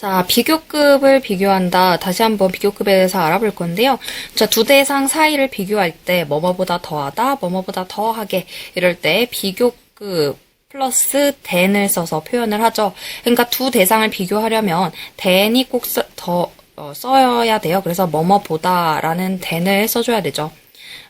자, 비교급을 비교한다. 다시 한번 비교급에 대해서 알아볼 건데요. 자, 두 대상 사이를 비교할 때 뭐뭐보다 더하다, 뭐뭐보다 더하게 이럴 때 비교급 플러스 than을 써서 표현을 하죠. 그러니까 두 대상을 비교하려면 than이 꼭더 써야 돼요. 그래서 뭐뭐보다라는 than을 써줘야 되죠.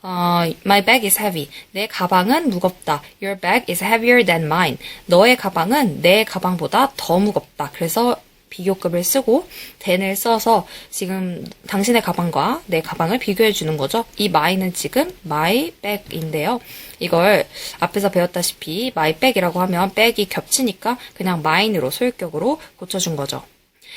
어, my bag is heavy. 내 가방은 무겁다. Your bag is heavier than mine. 너의 가방은 내 가방보다 더 무겁다. 그래서 비교급을 쓰고 than을 써서 지금 당신의 가방과 내 가방을 비교해 주는 거죠. 이 my는 지금 my bag인데요. 이걸 앞에서 배웠다시피 my bag이라고 하면 bag이 겹치니까 그냥 mine으로 소유격으로 고쳐준 거죠.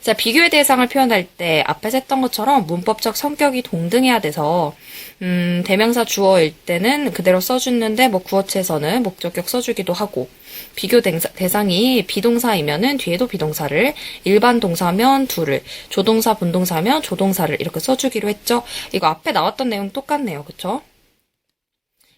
자, 비교의 대상을 표현할 때 앞에서 했던 것처럼 문법적 성격이 동등해야 돼서 음, 대명사 주어일 때는 그대로 써주는데 뭐 구어체에서는 목적격 써주기도 하고 비교 대상이 비동사이면은 뒤에도 비동사를 일반 동사면 둘을 조동사 분동사면 조동사를 이렇게 써주기로 했죠. 이거 앞에 나왔던 내용 똑같네요. 그쵸?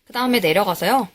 그 다음에 내려가서요.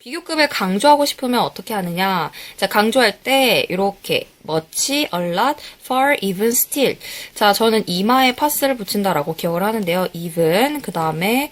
비교급을 강조하고 싶으면 어떻게 하느냐? 자, 강조할 때 이렇게 much, a lot, far, even, still. 자, 저는 이마에 파스를 붙인다라고 기억을 하는데요. even 그 다음에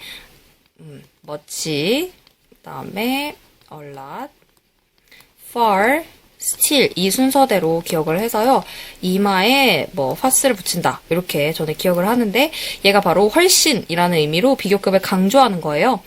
음, much, 그 다음에 a lot, far, still 이 순서대로 기억을 해서요. 이마에 뭐 파스를 붙인다 이렇게 저는 기억을 하는데 얘가 바로 훨씬이라는 의미로 비교급을 강조하는 거예요.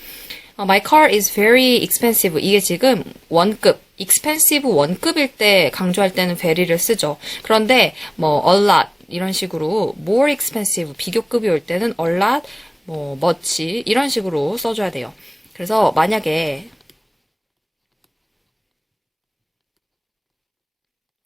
어, My car is very expensive. 이게 지금 원급, expensive 원급일 때 강조할 때는 very를 쓰죠. 그런데 뭐 a lot 이런 식으로 more expensive 비교급이 올 때는 a lot, 뭐 much 이런 식으로 써줘야 돼요. 그래서 만약에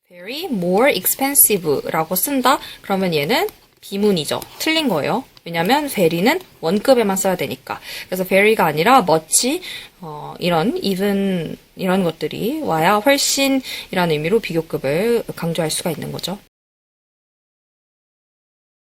very more expensive라고 쓴다? 그러면 얘는 비문이죠. 틀린 거예요. 왜냐면 very는 원급에만 써야 되니까. 그래서 very가 아니라 much 어, 이런 even 이런 것들이 와야 훨씬 이라는 의미로 비교급을 강조할 수가 있는 거죠.